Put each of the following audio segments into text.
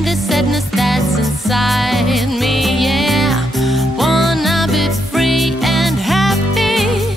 the sadness that's inside me, yeah. Wanna be free and happy.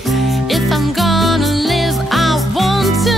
If I'm gonna live, I want to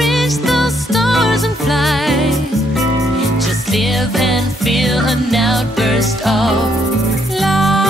reach the stars and fly. Just live and feel an outburst of love.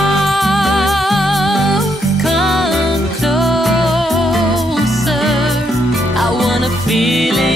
feeling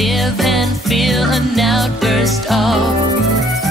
live and feel an outburst of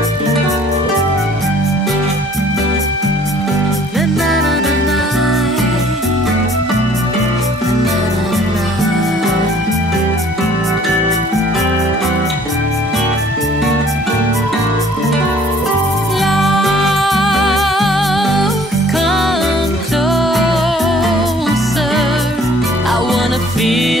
feel